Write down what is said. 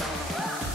あ!